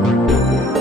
Música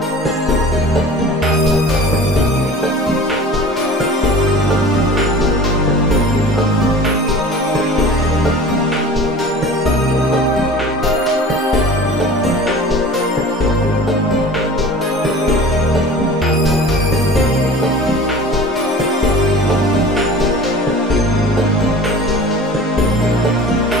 Música